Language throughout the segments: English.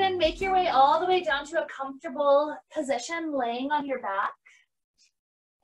ahead and make your way all the way down to a comfortable position, laying on your back.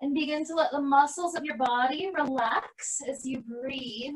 And begin to let the muscles of your body relax as you breathe.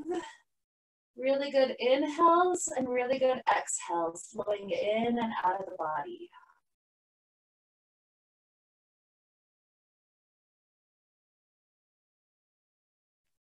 Really good inhales and really good exhales, flowing in and out of the body.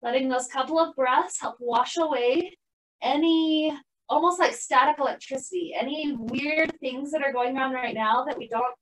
Letting those couple of breaths help wash away any almost like static electricity, any weird things that are going on right now that we don't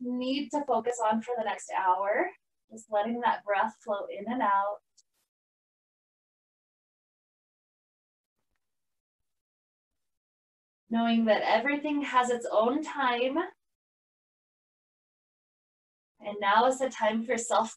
need to focus on for the next hour. Just letting that breath flow in and out. Knowing that everything has its own time. And now is the time for self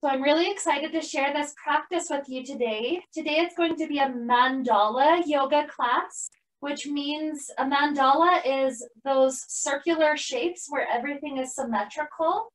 So I'm really excited to share this practice with you today. Today it's going to be a mandala yoga class, which means a mandala is those circular shapes where everything is symmetrical.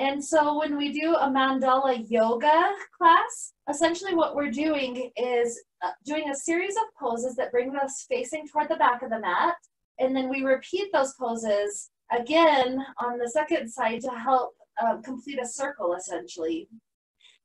And so when we do a mandala yoga class, essentially what we're doing is uh, doing a series of poses that bring us facing toward the back of the mat. And then we repeat those poses again on the second side to help um, complete a circle essentially.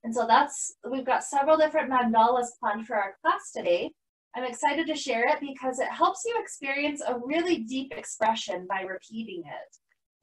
And so that's, we've got several different mandalas planned for our class today. I'm excited to share it because it helps you experience a really deep expression by repeating it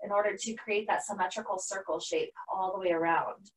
in order to create that symmetrical circle shape all the way around.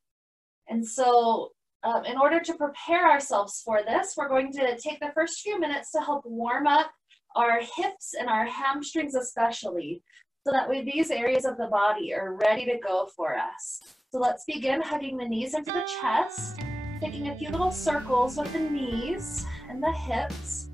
And so um, in order to prepare ourselves for this, we're going to take the first few minutes to help warm up our hips and our hamstrings especially, so that way these areas of the body are ready to go for us. So let's begin hugging the knees into the chest, taking a few little circles with the knees and the hips.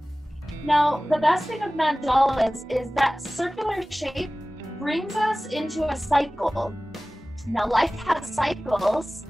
Now, the best thing of mandalas is that circular shape brings us into a cycle. Now, life has cycles,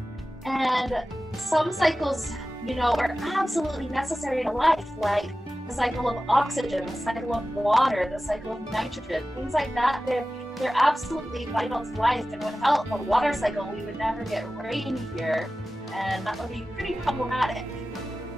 and some cycles, you know, are absolutely necessary to life, like the cycle of oxygen, the cycle of water, the cycle of nitrogen, things like that. They're, they're absolutely vital to life. And without the water cycle, we would never get rain here. And that would be pretty problematic.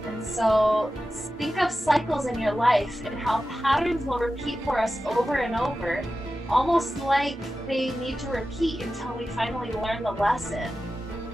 And so think of cycles in your life and how patterns will repeat for us over and over, almost like they need to repeat until we finally learn the lesson.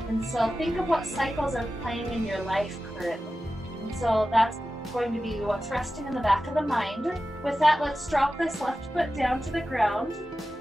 And so think of what cycles are playing in your life currently. And so that's going to be what's resting in the back of the mind. With that, let's drop this left foot down to the ground.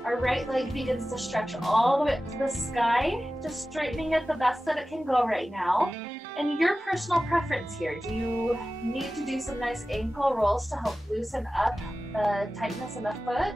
Our right leg begins to stretch all the way to the sky, just straightening it the best that it can go right now. And your personal preference here, do you need to do some nice ankle rolls to help loosen up the tightness in the foot?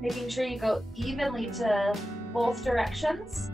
Making sure you go evenly to both directions.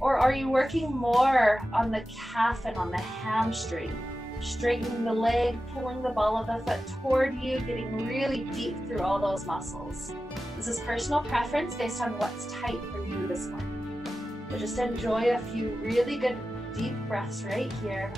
Or are you working more on the calf and on the hamstring? Straightening the leg, pulling the ball of the foot toward you, getting really deep through all those muscles. This is personal preference based on what's tight for you this morning. So just enjoy a few really good deep breaths right here.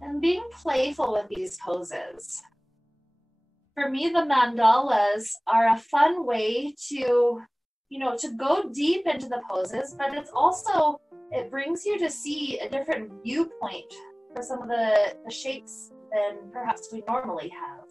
And being playful with these poses. For me, the mandalas are a fun way to you know, to go deep into the poses, but it's also, it brings you to see a different viewpoint for some of the, the shapes than perhaps we normally have.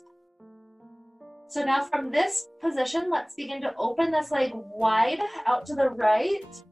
So now from this position, let's begin to open this leg wide out to the right.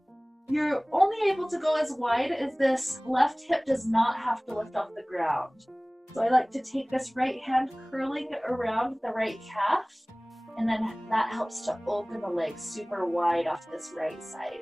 You're only able to go as wide as this left hip does not have to lift off the ground. So I like to take this right hand curling around the right calf and then that helps to open the legs super wide off this right side.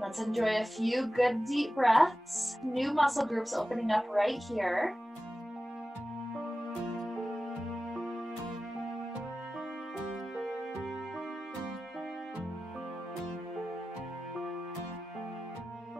Let's enjoy a few good deep breaths. New muscle groups opening up right here.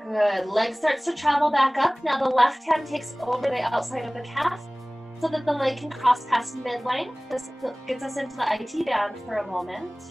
Good. Leg starts to travel back up. Now the left hand takes over the outside of the calf so that the leg can cross past midline. This gets us into the IT band for a moment.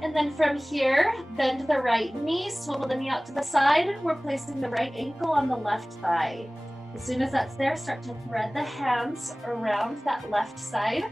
And then from here, bend the right knee, swivel the knee out to the side. We're placing the right ankle on the left thigh. As soon as that's there, start to thread the hands around that left side.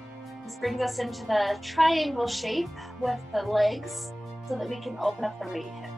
This brings us into the triangle shape with the legs so that we can open up the right hip.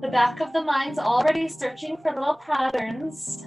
The back of the mind's already searching for little patterns.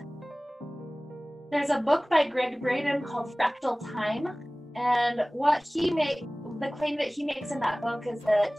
There's a book by Gregg Braden called Fractal Time. And what he made, the claim that he makes in that book is that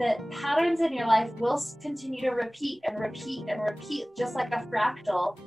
that patterns in your life will continue to repeat and repeat and repeat, just like a fractal,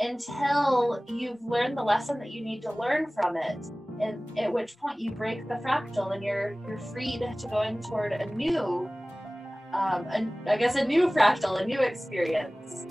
until you've learned the lesson that you need to learn from it. And at which point you break the fractal and you're you're freed to going toward a new, um, I guess a new fractal, a new experience.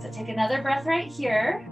So take another breath right here.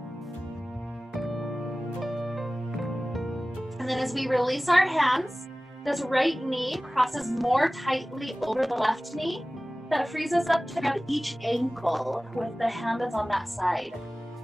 Then as we release our hands, this right knee crosses more tightly over the left knee. That frees us up to grab each ankle with the hand that's on that side.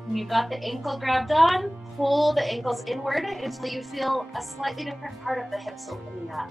When you've got the ankle grabbed on, pull the ankles inward until you feel a slightly different part of the hips opening up.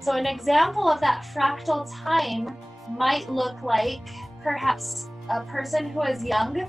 So an example of that fractal time might look like perhaps a person who is young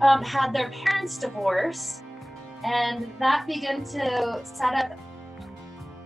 um, had their parents divorce and that began to set up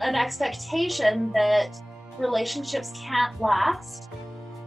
an expectation that relationships can't last.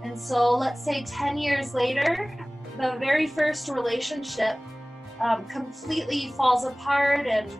And so let's say 10 years later, the very first relationship um, completely falls apart and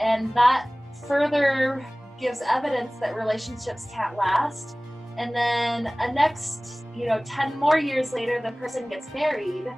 and that further gives evidence that relationships can't last. And then a next, you know, 10 more years later, the person gets married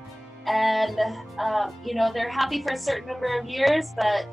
and, um, you know, they're happy for a certain number of years, but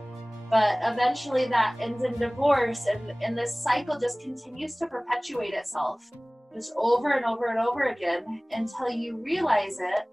but eventually that ends in divorce and, and this cycle just continues to perpetuate itself just over and over and over again until you realize it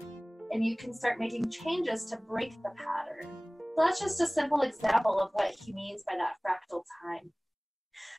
and you can start making changes to break the pattern. So that's just a simple example of what he means by that fractal time.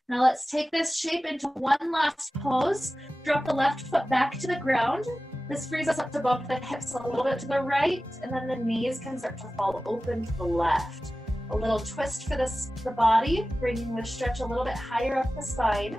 Now let's take this shape into one last pose drop the left foot back to the ground this frees us up to bump the hips a little bit to the right and then the knees can start to fall open to the left a little twist for this, the body, bringing the stretch a little bit higher up the spine.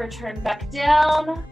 Return back down.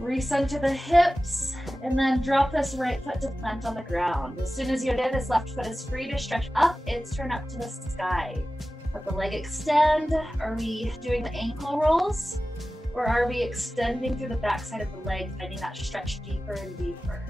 Recenter the hips and then drop this right foot to plant on the ground. As soon as you did, this left foot is free to stretch up It's turn up to the sky. Let the leg extend. Are we doing the ankle rolls? Or are we extending through the backside of the leg, finding that stretch deeper and deeper?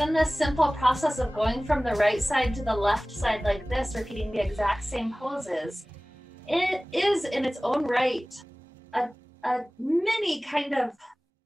Even this simple process of going from the right side to the left side like this, repeating the exact same poses, it is in its own right a, a mini kind of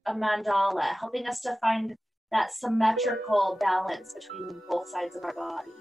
a mandala, helping us to find that symmetrical balance between both sides of our body.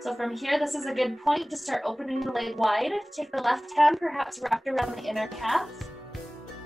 So from here, this is a good point to start opening the leg wide. Take the left hand perhaps wrapped around the inner calf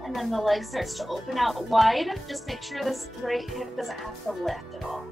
and then the leg starts to open out wide. Just make sure this right hip doesn't have to lift at all.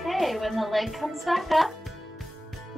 Okay, when the leg comes back up,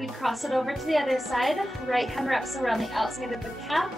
we cross it over to the other side. Right hand wraps around the outside of the calf.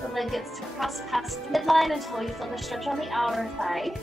The leg gets to cross past the midline until we feel the stretch on the outer thigh.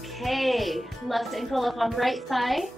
Okay, left ankle up on right thigh,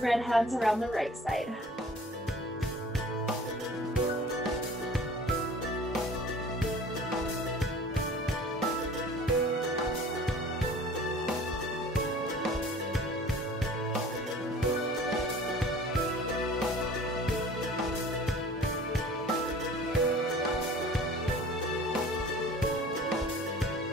red hands around the right side.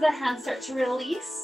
the hands start to release,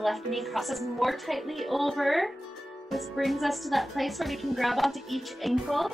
left knee crosses more tightly over. This brings us to that place where we can grab onto each ankle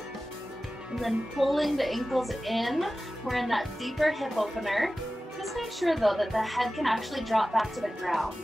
and then pulling the ankles in. We're in that deeper hip opener. Just make sure though that the head can actually drop back to the ground.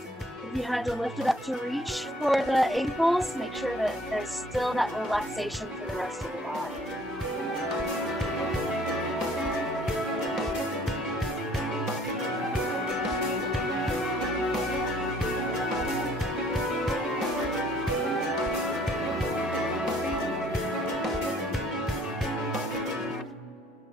If you had to lift it up to reach for the ankles, make sure that there's still that relaxation for the rest of the body.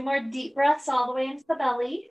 Two more deep breaths all the way into the belly.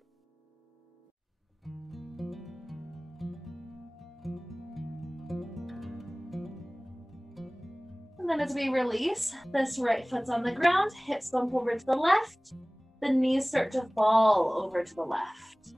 And then as we release, this right foot's on the ground, hips bump over to the left, the knees start to fall over to the left.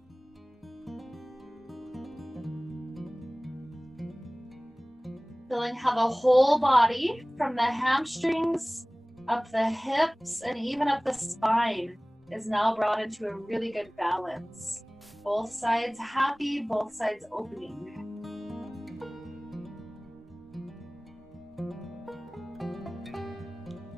Feeling how the whole body, from the hamstrings up the hips and even up the spine is now brought into a really good balance. Both sides happy, both sides opening.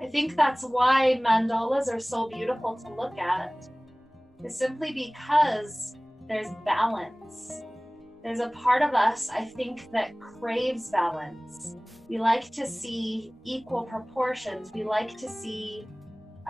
I think that's why mandalas are so beautiful to look at, is simply because there's balance. There's a part of us, I think, that craves balance. We like to see equal proportions. We like to see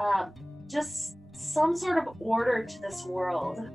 um, just some sort of order to this world.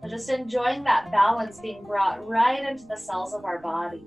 So just enjoying that balance being brought right into the cells of our body.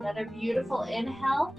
Another beautiful inhale.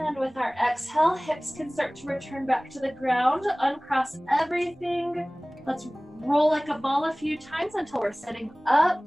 And with our exhale, hips can start to return back to the ground. Uncross everything. Let's roll like a ball a few times until we're sitting up.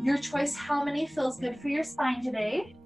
Your choice how many feels good for your spine today.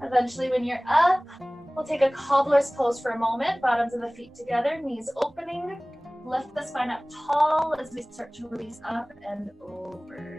Eventually, when you're up, we'll take a cobbler's pose for a moment. Bottoms of the feet together, knees opening. Lift the spine up tall as we start to release up and over.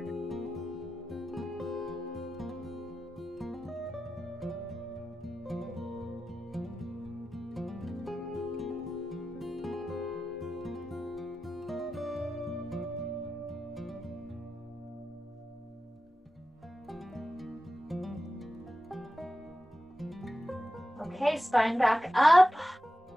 Spine back up.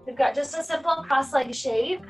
We've got just a simple cross-leg shape.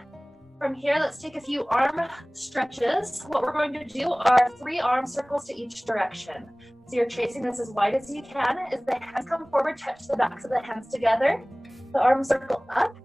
From here, let's take a few arm stretches. What we're going to do are three arm circles to each direction. So you're tracing this as wide as you can. As the hands come forward, touch the backs of the hands together. The arms circle up.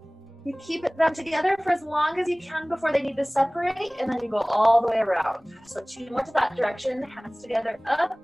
You keep them together for as long as you can before they need to separate, and then you go all the way around. So two more to that direction, hands together up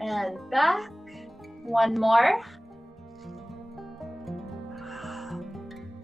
and back. One more.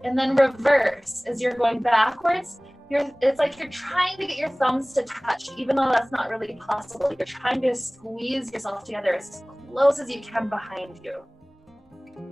And then reverse as you're going backwards. You're, it's like you're trying to get your thumbs to touch, even though that's not really possible. You're trying to squeeze yourself together as close as you can behind you.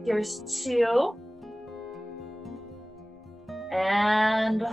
Here's two. And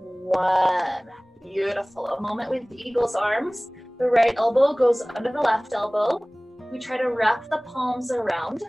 one. Beautiful. A moment with the eagle's arms. The right elbow goes under the left elbow. We try to wrap the palms around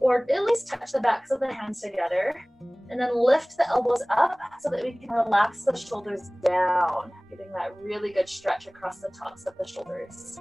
or at least touch the backs of the hands together. And then lift the elbows up so that we can relax the shoulders down, getting that really good stretch across the tops of the shoulders.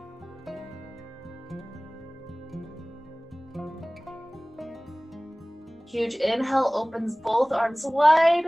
Huge inhale opens both arms wide.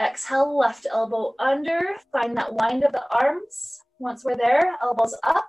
Exhale, left elbow under. Find that wind of the arms. Once we're there, elbows up,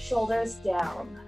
shoulders down.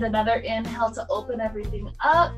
And another inhale to open everything up.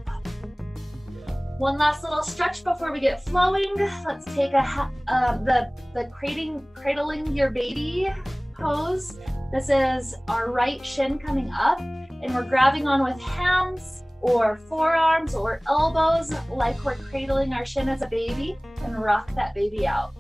One last little stretch before we get flowing. Let's take a uh, the the cradling cradling your baby pose. This is our right shin coming up, and we're grabbing on with hands or forearms or elbows like we're cradling our shin as a baby and rock that baby out.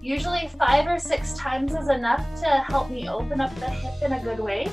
Usually five or six times is enough to help me open up the hip in a good way.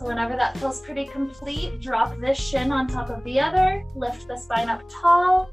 So whenever that feels pretty complete, drop this shin on top of the other, lift the spine up tall,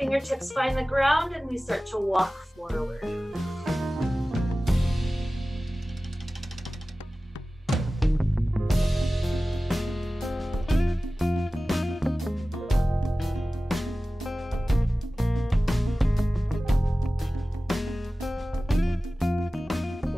fingertips find the ground, and we start to walk forward.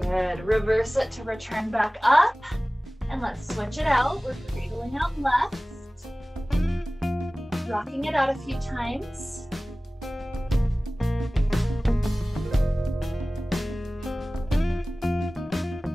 Good, reverse it to return back up. And let's switch it out. We're cradling out left. Rocking it out a few times.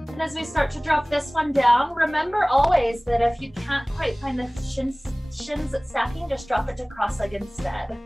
And as we start to drop this one down, remember always that if you can't quite find the shins, shins stacking, just drop it to cross leg instead.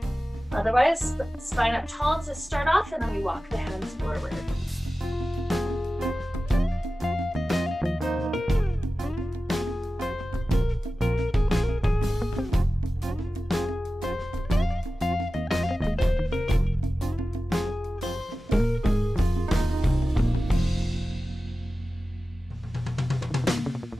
Otherwise, spine up tall to start off, and then we walk the hands forward.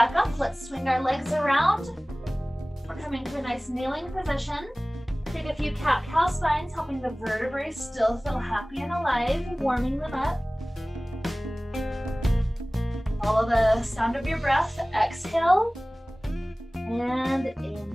Back up, let's swing our legs around. We're coming to a nice kneeling position. Take a few cat-cow spines, helping the vertebrae still feel happy and alive, warming them up. Follow the sound of your breath. Exhale and inhale.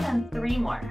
And three more.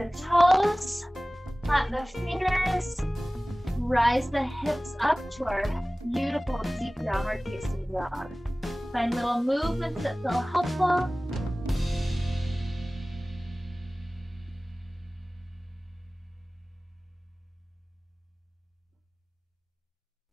The toes, flat the fingers, rise the hips up to our beautiful deep downward facing dog. Find little movements that feel helpful.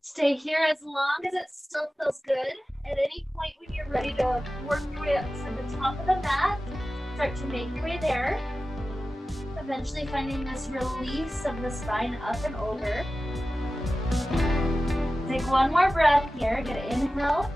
Stay here as long as it still feels good. At any point when you're ready to work your way up to the top of the mat, start to make your way there eventually finding this release of the spine up and over. Take one more breath here. Good inhale.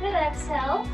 Good exhale.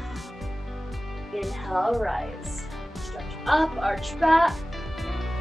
Inhale, rise. Stretch up, arch back.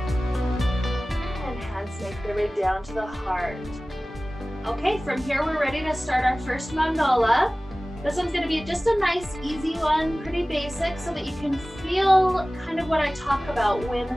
And hands make their way down to the heart. Okay, from here we're ready to start our first mandala. This one's gonna be just a nice, easy one, pretty basic, so that you can feel kind of what I talk about when,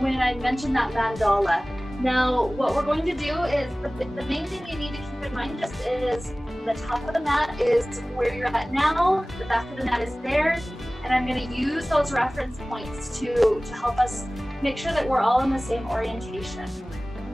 when I mention that mandala. Now, what we're going to do is, the, the main thing you need to keep in mind just is the top of the mat is where you're at now, the back of the mat is there, and I'm gonna use those reference points to, to help us make sure that we're all in the same orientation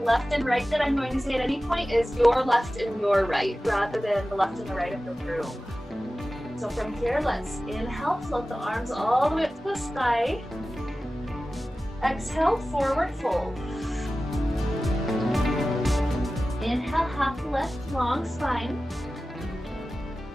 left and right that I'm going to say at any point is your left and your right, rather than the left and the right of the room. So from here, let's inhale, float the arms all the way up to the sky. Exhale, forward fold. Inhale, half lift, long spine.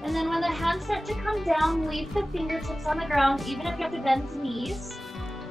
And then when the hands start to come down, leave the fingertips on the ground, even if you have to bend the knees.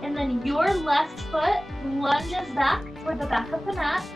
And then your left foot lunges back toward the back of the mat.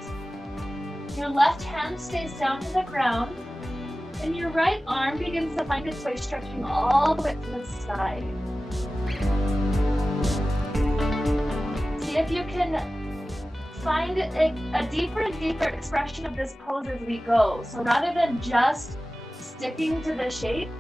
Your left hand stays down to the ground and your right arm begins to find its way stretching all the way to the side. See if you can find a, a deeper and deeper expression of this pose as we go. So rather than just sticking to the shape,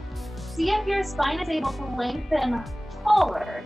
see if your spine is able to lengthen taller.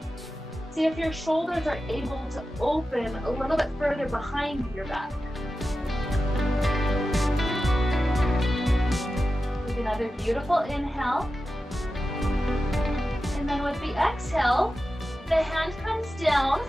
See if your shoulders are able to open a little bit further behind your back. Another beautiful inhale. And then with the exhale, the hand comes down.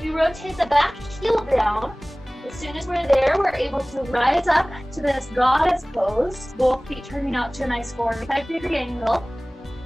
We rotate the back heel down As soon as we're there, we're able to rise up to this goddess pose, both feet turning out to a nice 45 degree angle.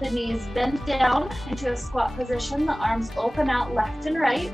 The knees bend down into a squat position, the arms open out left and right.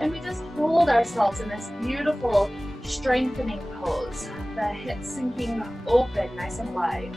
And we just hold ourselves in this beautiful strengthening pose. The hips sinking open, nice and wide.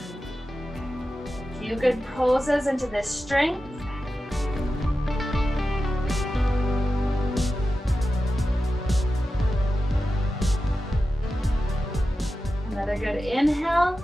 A few good poses into this strength. Another good inhale.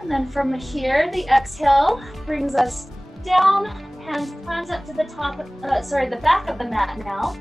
And then from here, the exhale brings us down, hands plant up to the top, uh, sorry, the back of the mat now.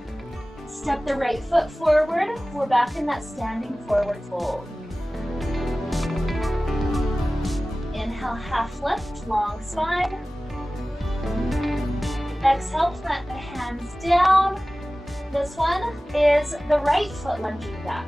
Step the right foot forward. We're back in that standing forward fold. Inhale, half lift, long spine. Exhale, plant the hands down. This one is the right foot lunging back.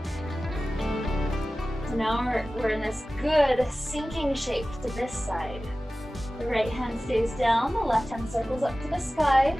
So now we're, we're in this good sinking shape to this side. The right hand stays down, the left hand circles up to the sky.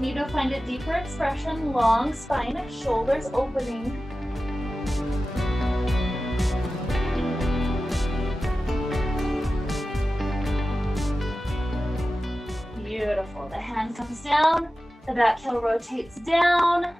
Continue to find a deeper expression, long spine, shoulders opening. Beautiful. The hand comes down, the back heel rotates down.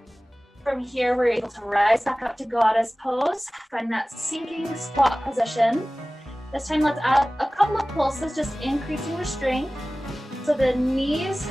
From here, we're able to rise back up to goddess pose. Find that sinking squat position. This time, let's add a couple of pulses, just increasing the strength. So the knees,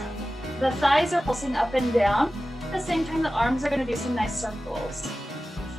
the thighs are pulsing up and down. At the same time, the arms are gonna do some nice circles.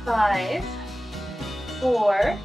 Five, four,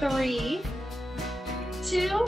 three, two,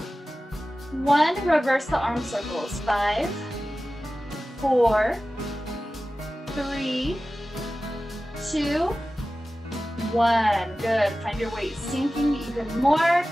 one, reverse the arm circles. Five, four, three, two, one. Good. Find your weight sinking even more.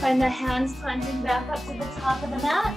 Find the hands planting back up to the top of the mat.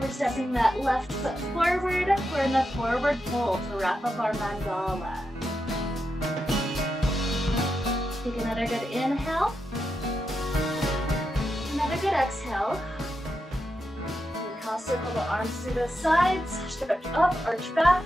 We're stepping that left foot forward. We're in the forward fold to wrap up our mandala. Take another good inhale. Another good exhale. Inhale, circle the arms to the sides, stretch up, arch back,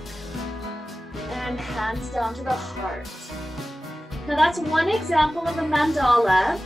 and hands down to the heart. Now that's one example of a mandala.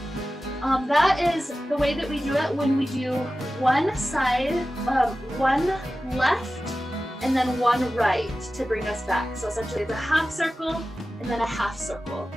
Um, that is the way that we do it when we do one side, um, one left, and then one right to bring us back. So essentially it's a half circle and then a half circle.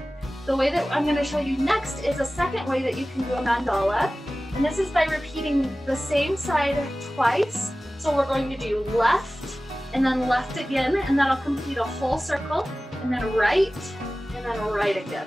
The way that I'm going to show you next is a second way that you can do a mandala. And this is by repeating the same side twice. So we're going to do left and then left again, and that'll complete a whole circle, and then right, and then right again.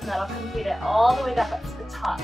And that'll complete it all the way back up to the top.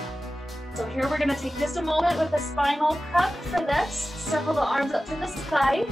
So here we're going to take just a moment with a spinal prep for this. Circle the arms up to the sky.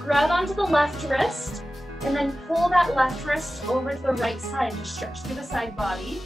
Grab onto the left wrist and then pull that left wrist over to the right side to stretch through the side body.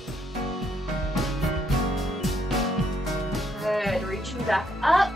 Good, reaching back up.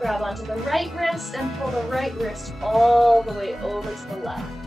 Grab onto the right wrist and pull the right wrist all the way over to the left.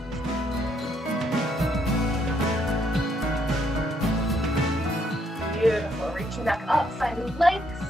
Beautiful, reaching back up, find the legs.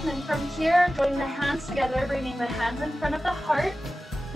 And then from here, join the hands together, bringing the hands in front of the heart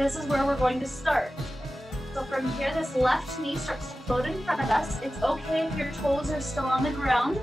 this is where we're going to start. So from here, this left knee starts to float in front of us. It's okay if your toes are still on the ground.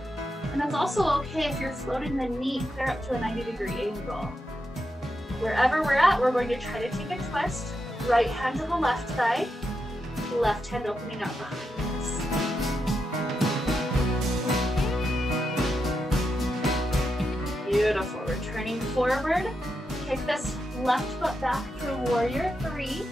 And it's also okay if you're floating the knee clear up to a 90 degree angle. Wherever we're at, we're going to try to take a twist. Right hand to the left thigh, left hand opening up behind us. Beautiful, returning forward. Kick this left foot back to warrior three.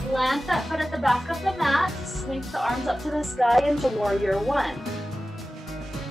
Plant that foot at the back of the mat. Sweep the arms up to the sky into warrior one.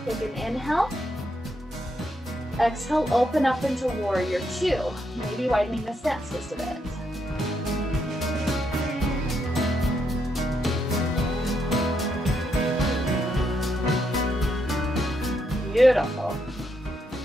Take an inhale. Exhale, open up into warrior two. Maybe widening the stance just a bit. Beautiful.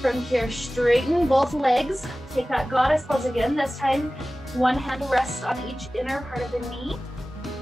From here, straighten both legs. Take that goddess pose again. This time, one hand rests on each inner part of the knee.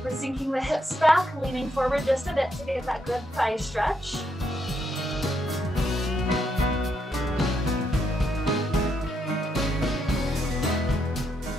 We're sinking the hips back, leaning forward just a bit to get that good thigh stretch.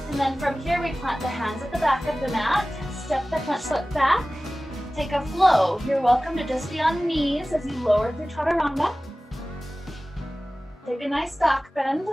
And then from here, we plant the hands at the back of the mat. Step the front foot back. Take a flow. You're welcome to just be on knees as you lower through chaturanga. Take a nice back bend.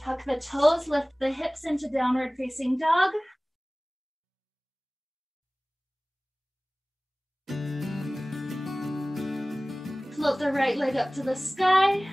Tuck the toes, lift the hips into downward facing dog. Float the right leg up to the sky.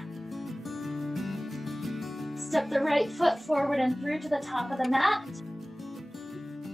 Step the right foot forward and through to the top of the mat.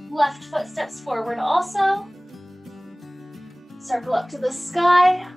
Left foot steps forward also. Circle up to the sky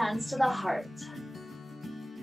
hands to the heart.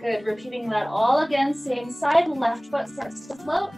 Good, repeating that all again, same side, left foot starts to float.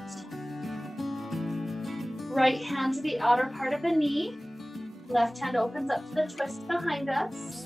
Right hand to the outer part of the knee. Left hand opens up to the twist behind us.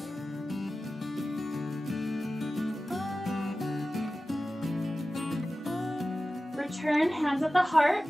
Return, hands at the heart.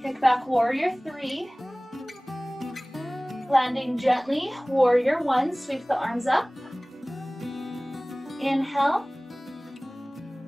Kick back, warrior three. Landing gently, warrior one, sweep the arms up. Inhale.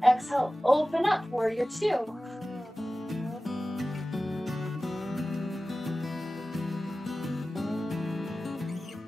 Exhale, open up, warrior two.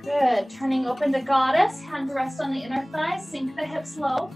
Good, turning open to goddess, hand rest on the inner thigh, sink the hips low.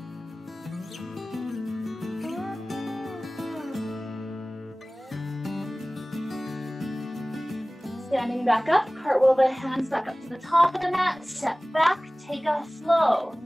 Standing back up, cartwheel the hands back up to the top of the mat, step back, take a flow.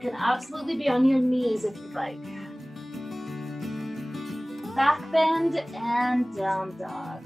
Can absolutely be on your knees if you'd like. Back bend and down dog.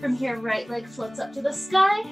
From here, right leg floats up to the sky.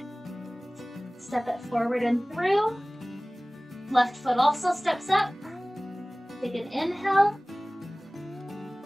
Step it forward and through. Left foot also steps up. Take an inhale.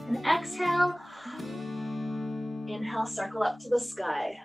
and exhale. Inhale, circle up to the sky.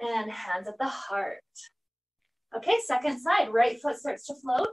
And hands at the heart. Okay, second side, right foot starts to float.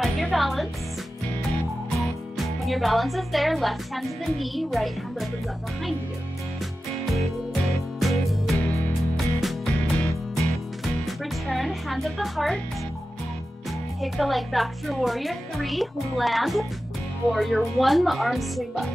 Find your balance. When your balance is there, left hand to the knee, right hand opens up behind you. Return, hand at the heart. Take the leg back through warrior three, land, warrior one, the arms sweep up.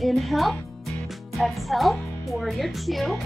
Inhale, exhale, warrior two,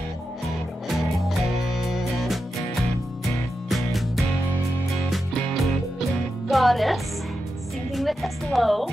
goddess, sinking the hips low.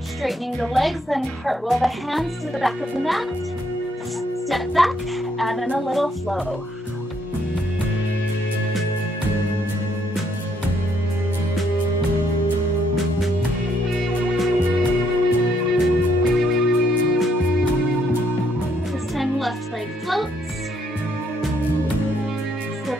Straightening the legs, then cartwheel the hands to the back of the mat. Step back, add in a little flow.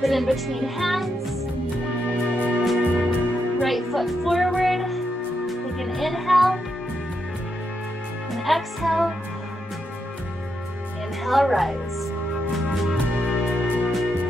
It in between hands. Right foot forward. Take an inhale. And exhale. Inhale, rise.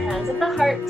Hands at the heart.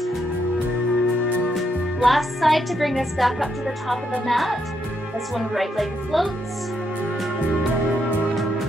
Last side to bring us back up to the top of the mat. This one, right leg floats.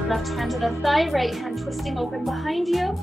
Left hand to the thigh, right hand twisting open behind you.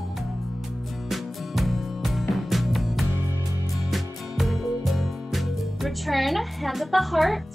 Return, hands at the heart.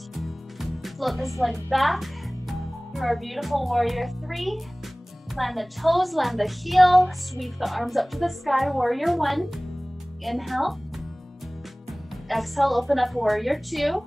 Float this leg back for our beautiful warrior three. Land the toes, land the heel, sweep the arms up to the sky, warrior one. Inhale. Exhale, open up warrior two.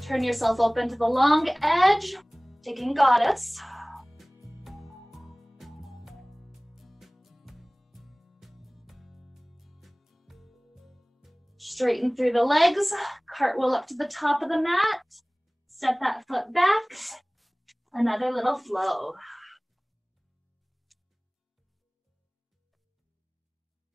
Turn yourself open to the long edge, taking goddess. Straighten through the legs, cartwheel up to the top of the mat, step that foot back, another little flow.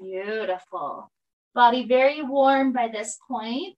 Beautiful. Body very warm by this point.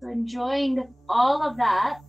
So enjoying all of that.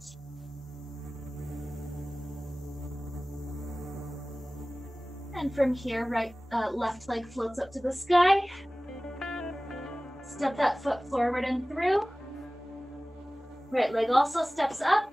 And from here, right, uh, left leg floats up to the sky. Step that foot forward and through. Right leg also steps up.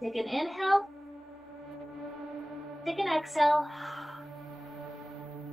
Take an inhale. Take an exhale.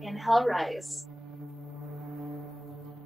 Inhale, rise.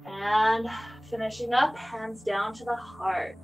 And finishing up, hands down to the heart.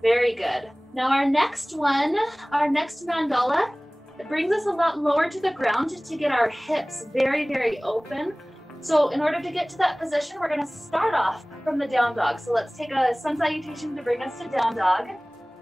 Very good. Now our next one, our next mandala, it brings us a lot lower to the ground to get our hips very, very open. So in order to get to that position, we're gonna start off from the down dog. So let's take a sun salutation to bring us to down dog.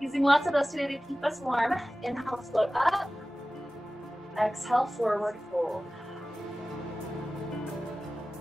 Using lots of those today to keep us warm. Inhale, float up. Exhale, forward fold.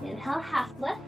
Inhale, half lift.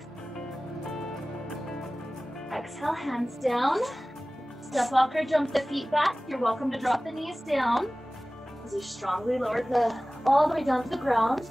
Exhale, hands down. Step walker, jump the feet back. You're welcome to drop the knees down as you strongly lower the all the way down to the ground.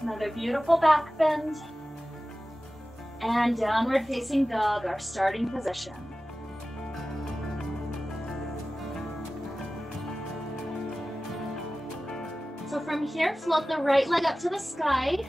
Another beautiful back bend. And downward facing dog, our starting position. So from here, float the right leg up to the sky.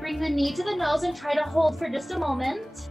Bring the knee to the nose and try to hold for just a moment.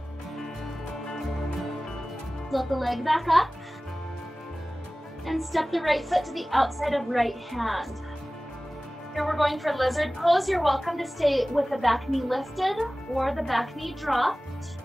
Float the leg back up. And step the right foot to the outside of right hand. Here we're going for lizard pose. You're welcome to stay with the back knee lifted or the back knee dropped.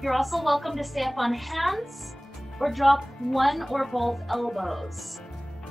You're also welcome to stay up on hands or drop one or both elbows.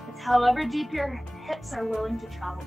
It's however deep your hips are willing to travel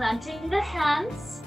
Planting the hands.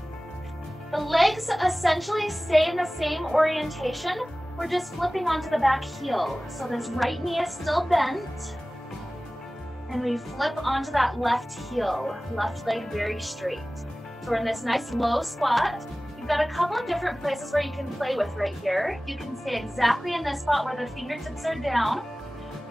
The legs essentially stay in the same orientation. We're just flipping onto the back heel. So this right knee is still bent and we flip onto that left heel, left leg very straight. So we're in this nice low squat. You've got a couple of different places where you can play with right here. You can stay exactly in this spot where the fingertips are down.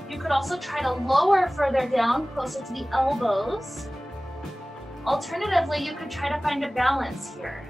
You could also try to lower further down, closer to the elbows. Alternatively, you could try to find a balance here.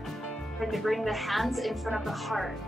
Trying to bring the hands in front of the heart.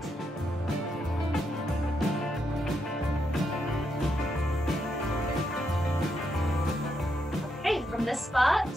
Okay, from this spot.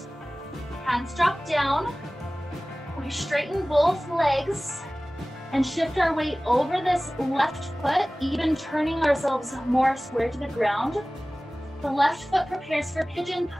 Hands drop down. We straighten both legs and shift our weight over this left foot, even turning ourselves more square to the ground. The left foot prepares for pigeon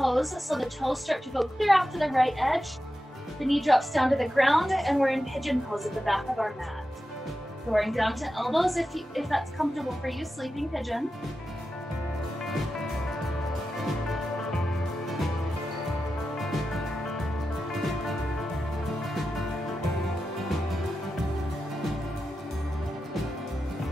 pose, so the toes start to go clear off to the right edge. The knee drops down to the ground, and we're in pigeon pose at the back of our mat. Lowering down to elbows if, you, if that's comfortable for you, sleeping pigeon.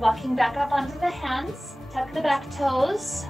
Walking back up onto the hands. Tuck the back toes.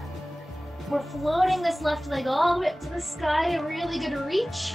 We're floating this left leg all the way up to the sky. A really good reach.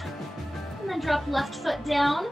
And then drop left foot down.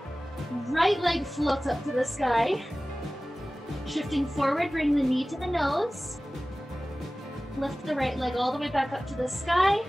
Right leg floats up to the sky. Shifting forward, bring the knee to the nose. Lift the right leg all the way back up to the sky.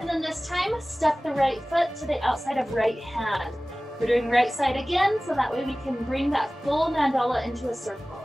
And then this time, step the right foot to the outside of right hand. We're doing right side again, so that way we can bring that full mandala into a circle.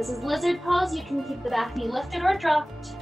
This is lizard pose. You can keep the back knee lifted or dropped.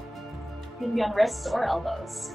You can be on wrists or elbows.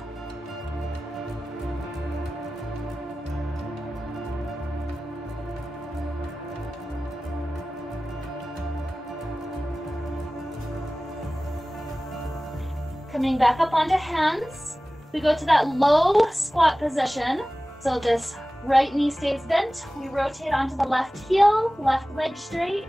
Coming back up onto hands, we go to that low squat position. So this Right knee stays bent. We rotate onto the left heel, left leg straight,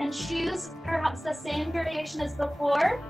and choose perhaps the same variation as before,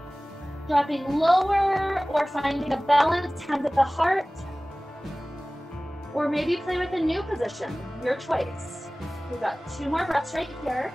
dropping lower or finding a balance, hands at the heart, or maybe play with a new position, your choice. We've got two more breaths right here.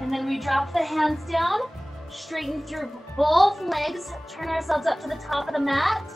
And then we drop the hands down, straighten through both legs, turn ourselves up to the top of the mat.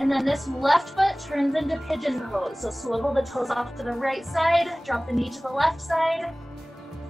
And then this left foot turns into pigeon pose. So swivel the toes off to the right side, drop the knee to the left side,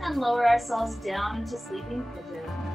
and lower ourselves down into sleeping pigeon.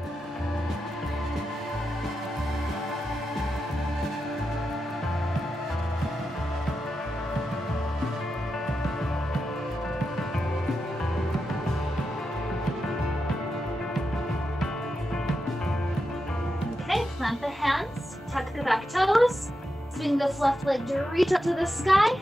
This left leg to reach up to the sky,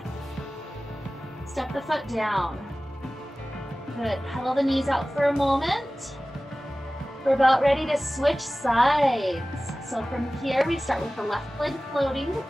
step the foot down. Good. Pedal the knees out for a moment. We're about ready to switch sides. So from here, we start with the left leg floating.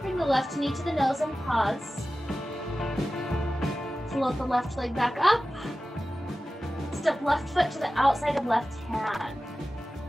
Bring the left knee to the nose and pause. Float the left leg back up. Step left foot to the outside of left hand.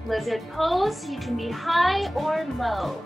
Lizard pose, you can be high or low.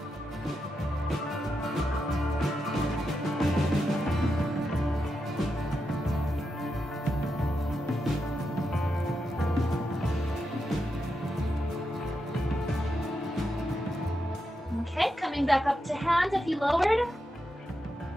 Coming back up to hand if you lowered.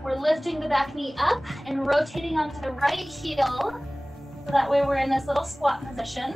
We're lifting the back knee up and rotating onto the right heel. So that way we're in this little squat position.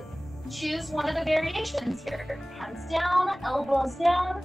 Choose one of the variations here. Hands down, elbows down,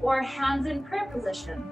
or hands in prayer position.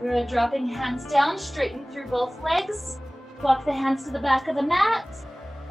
We're dropping hands down, straighten through both legs. Walk the hands to the back of the mat.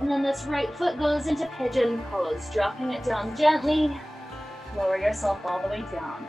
And then this right foot goes into pigeon pose, dropping it down gently. Lower yourself all the way down.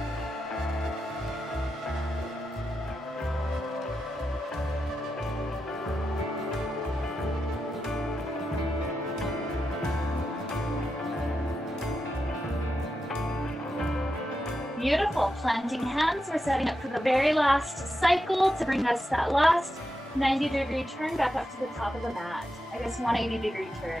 Setting up for the very last cycle to bring us that last 90 degree turn back up to the top of the mat. I guess 180 degree turn.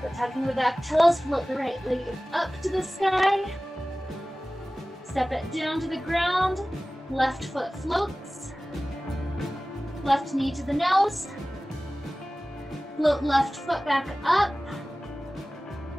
So tucking the back toes, float the right leg up to the sky. Step it down to the ground. Left foot floats. Left knee to the nose. Float left foot back up.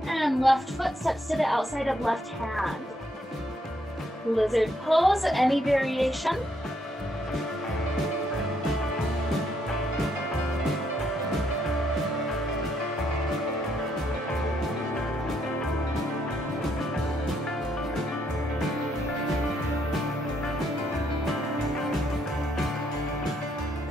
And left foot steps to the outside of left hand. Lizard pose, any variation.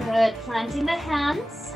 Good, planting the hands.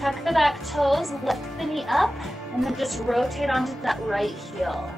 Tuck the back toes, lift the knee up, and then just rotate onto that right heel.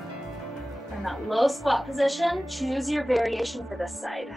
That low squat position, choose your variation for this side.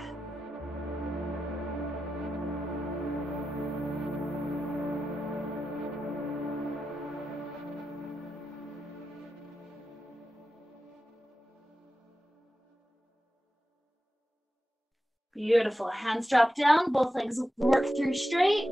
Beautiful. Hands drop down, both legs work through straight.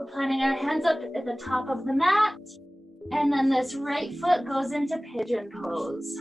We're planting our hands up at the top of the mat. And then this right foot goes into pigeon pose.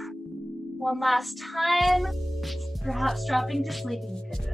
One last time, perhaps dropping to sleeping pigeon.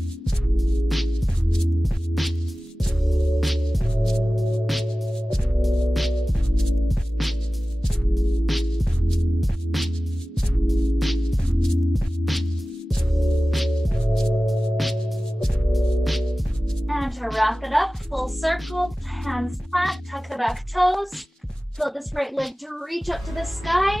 And to wrap it up, full circle, hands flat, tuck the back toes, float this right leg to reach up to the sky.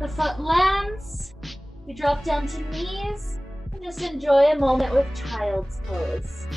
The foot lands, we drop down to knees, and just enjoy a moment with child's pose.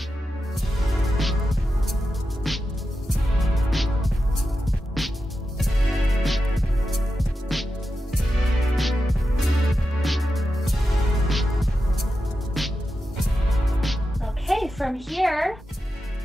Okay, from here,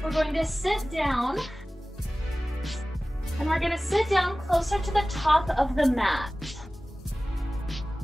we're going to sit down and we're gonna sit down closer to the top of the mat.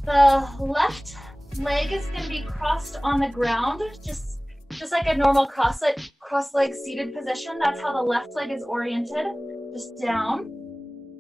The left leg is gonna be crossed on the ground, just, just like a normal cross leg, cross leg seated position. That's how the left leg is oriented, just down.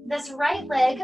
This right leg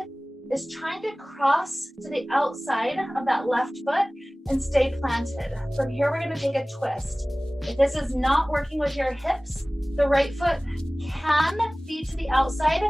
is trying to cross to the outside of that left foot and stay planted. From here, we're gonna take a twist. If this is not working with your hips, the right foot can be to the outside,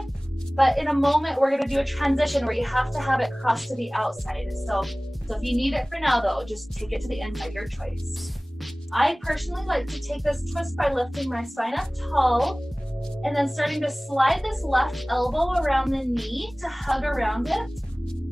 but in a moment, we're gonna do a transition where you have to have it cross to the outside. So, so if you need it for now though, just take it to the inside, your choice. I personally like to take this twist by lifting my spine up tall and then starting to slide this left elbow around the knee to hug around it.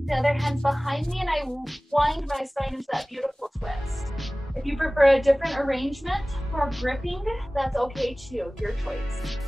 The other hand's behind me and I wind my spine into that beautiful twist. If you prefer a different arrangement for gripping, that's okay too, your choice.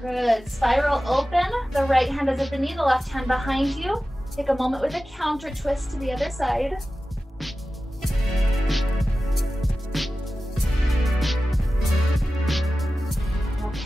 Good. Spiral open. The right hand is at the knee, the left hand behind you. Take a moment with a counter twist to the other side.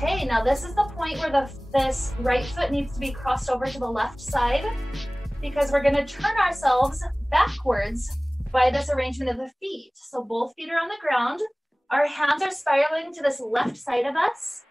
Okay, now this is the point where the this right foot needs to be crossed over to the left side because we're going to turn ourselves backwards by this arrangement of the feet. So both feet are on the ground. Our hands are spiraling to this left side of us.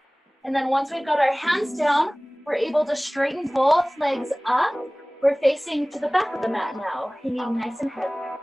And then once we've got our hands down, we're able to straighten both legs up. We're facing to the back of the mat now, hanging nice and heavy.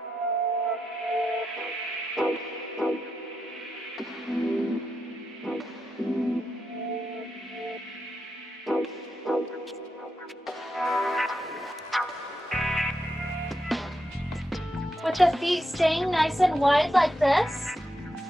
Staying nice and wide like this,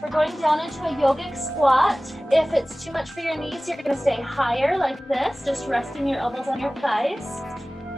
we're going down into a yogic squat. If it's too much for your knees, you're gonna stay higher like this, just resting your elbows on your thighs.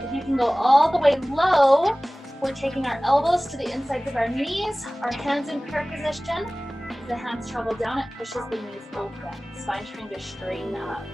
If you can go all the way low, we're taking our elbows to the insides of our knees, our hands in prayer position. As the hands travel down, it pushes the knees open. Spine trying to straighten up.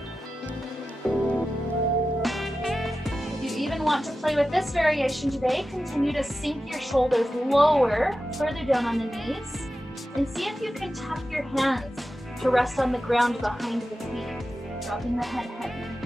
Want to play with this variation today, continue to sink your shoulders lower, further down on the knees and see if you can tuck your hands to rest on the ground behind the feet, dropping the head heavy.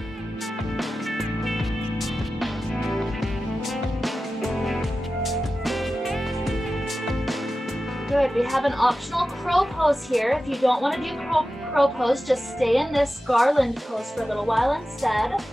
Good, we have an optional crow pose here. If you don't want to do crow, crow pose, just stay in this garland pose for a little while instead.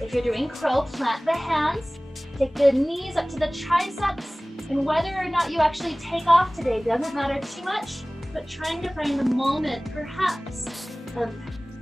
If you're doing crow, plant the hands, take the knees up to the triceps, and whether or not you actually take off today doesn't matter too much, but trying to find the moment, perhaps, of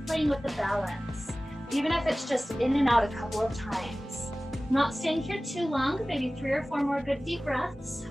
playing with the balance, even if it's just in and out a couple of times. Not staying here too long, maybe three or four more good deep breaths.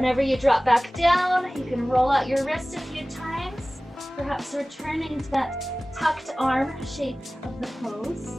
Whenever you drop back down, you can roll out your wrist a few times perhaps returning to that tucked arm shape of the pose.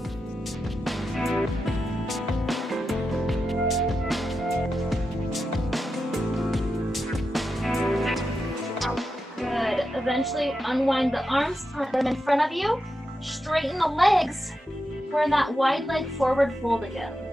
Good. Eventually unwind the arms, plant them in front of you. Straighten the legs. We're in that wide leg forward fold again.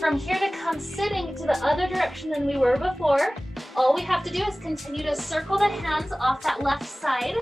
From here to come sitting to the other direction than we were before, all we have to do is continue to circle the hands off that left side,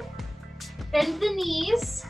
bend the knees,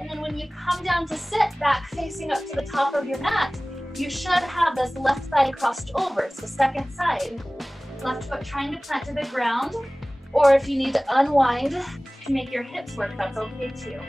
and then when you come down to sit back facing up to the top of your mat, you should have this left thigh crossed over, so second side. Left foot trying to plant to the ground, or if you need to unwind to make your hips work, that's okay too.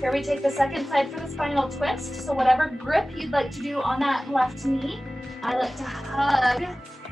Here we take the second side for the spinal twist. So whatever grip you'd like to do on that left knee, I like to hug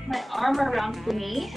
my arm around the knee,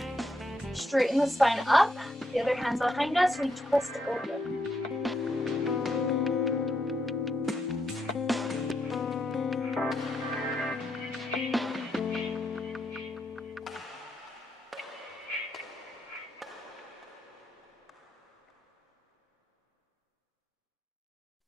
straighten the spine up, the other hand's behind us, we twist open.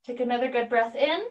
Take another good breath in.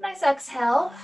Nice exhale.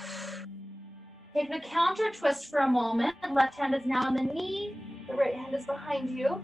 Take the counter twist for a moment. Left hand is now on the knee. The right hand is behind you.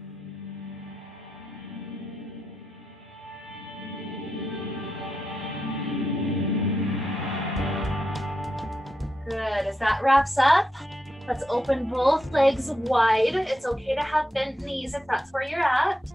Good, as that wraps up, let's open both legs wide. It's okay to have bent knees if that's where you're at.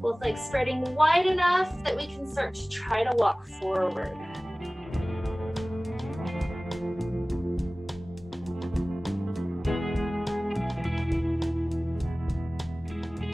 Both legs spreading wide enough that we can start to try to walk forward.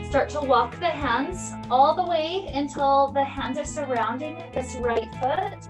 Start to walk the hands all the way until the hands are surrounding this right foot.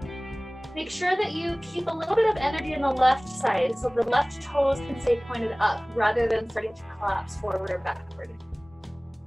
Make sure that you keep a little bit of energy in the left side so the left toes can stay pointed up rather than starting to collapse forward or backward.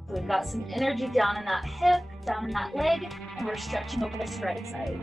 So we've got some energy down in that hip, down in that leg, and we're stretching over this right side.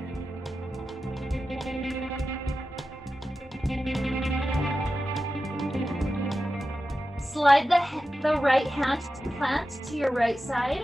Slide the, the right hand plant to your right side.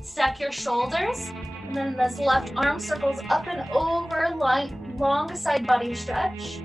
Stack your shoulders. And then this left arm circles up and over, long, long side body stretch.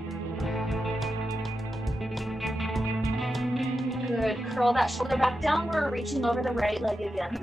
Good. Curl that shoulder back down. We're reaching over the right leg again.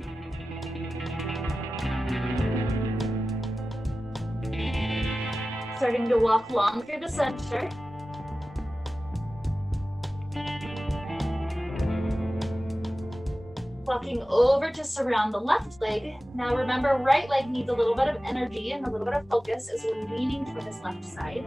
Starting to walk long through the center. Walking over to surround the left leg. Now remember, right leg needs a little bit of energy and a little bit of focus as we're leaning toward this left side.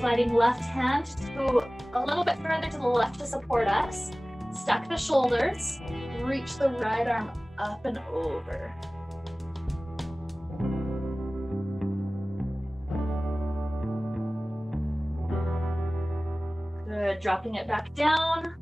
Sliding left hand to a little bit further to the left to support us. Stack the shoulders, reach the right arm up and over. Good, dropping it back down.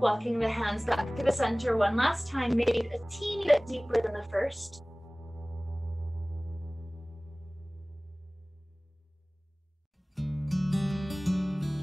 Walking the hands back to the center one last time, maybe a teeny bit deeper than the first.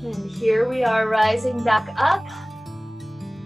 And here we are rising back up,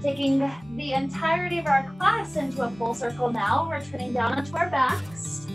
taking the entirety of our class into a full circle now. We're turning down onto our backs.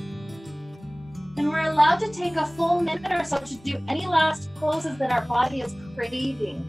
And we're allowed to take a full minute or so to do any last poses that our body is craving.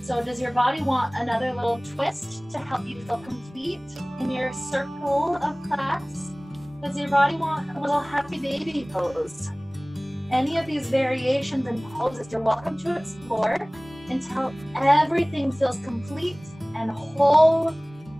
So does your body want another little twist to help you feel complete in your circle of class? Does your body want a little happy baby pose? Any of these variations and poses, you're welcome to explore until everything feels complete and whole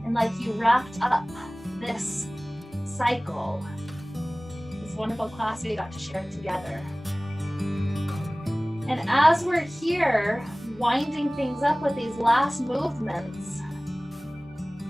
and like you wrapped up this cycle This wonderful class we got to share together. And as we're here, winding things up with these last movements,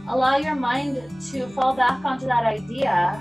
allow your mind to fall back onto that idea.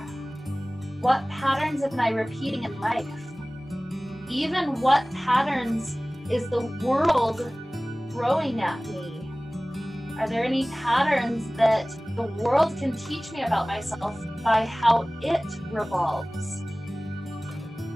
What patterns am I repeating in life? Even what patterns is the world throwing at me? Are there any patterns that the world can teach me about myself by how it revolves?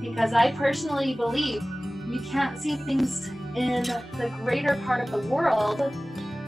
because I personally believe you can't see things in the greater part of the world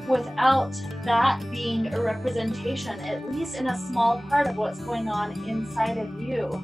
without that being a representation, at least in a small part of what's going on inside of you.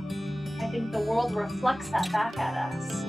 I think the world reflects that back at us.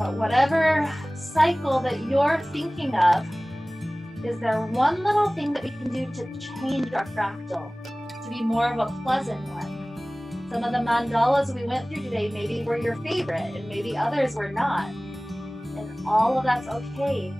But whatever cycle that you're thinking of, is there one little thing that we can do to change our fractal to be more of a pleasant one? Some of the mandalas we went through today maybe were your favorite and maybe others were not. And all of that's okay.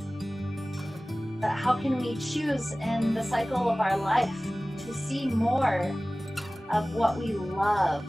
But how can we choose in the cycle of our life to see more of what we love?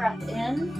Breath in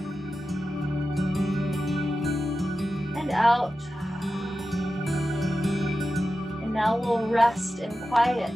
and out And now we'll rest in quiet,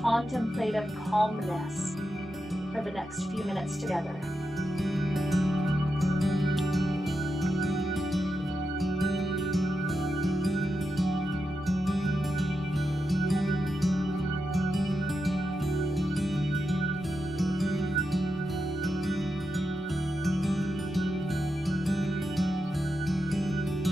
contemplative calmness for the next few minutes together.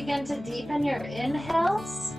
Begin to deepen your inhales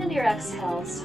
and your exhales.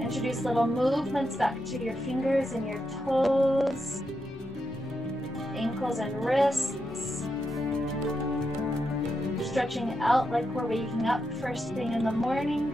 Introduce little movements back to your fingers and your toes, ankles and wrists. Stretching out like we're waking up first thing in the morning.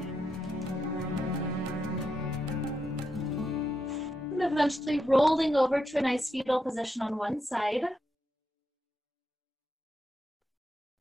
And eventually rolling over to a nice fetal position on one side.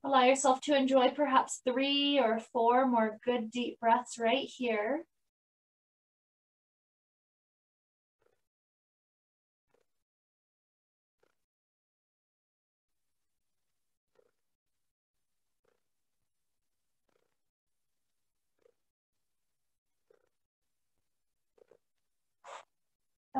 Allow yourself to enjoy perhaps three or four more good deep breaths right here.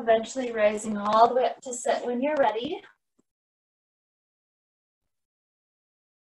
Eventually rising all the way up to sit when you're ready.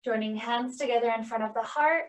Joining hands together in front of the heart.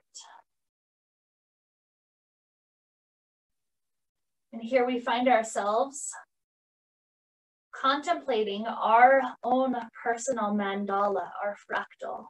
And here we find ourselves contemplating our own personal mandala, our fractal.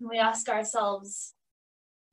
And we ask ourselves,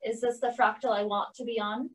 is this the fractal I want to be on?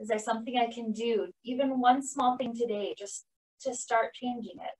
Is there something I can do, even one small thing today, just to start changing it?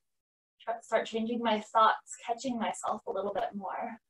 Start changing my thoughts, catching myself a little bit more.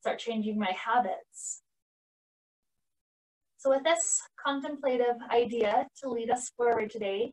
Start changing my habits. So with this contemplative idea to lead us forward today,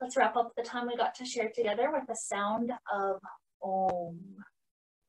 let's wrap up the time we got to share together with the sound of Om.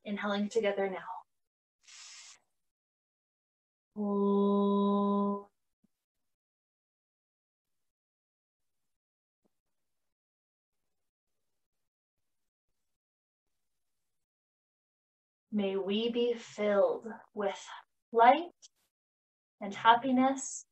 Inhaling together now. Om. May we be filled with light and happiness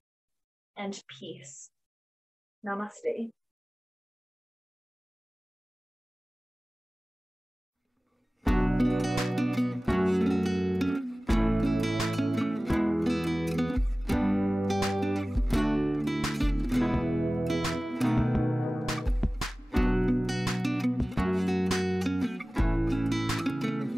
and peace. Namaste.